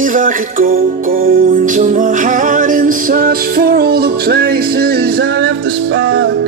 If I could go, go into my heart and search for all the places I left the spark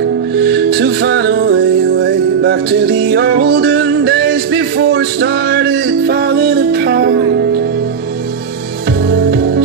to find a way, way back to the olden days before it started falling apart.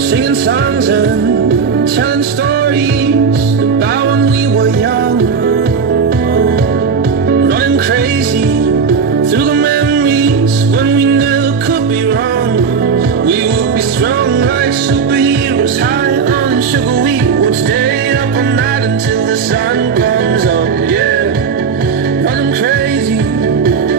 Singing songs and telling stories.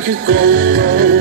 I could go.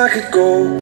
I could go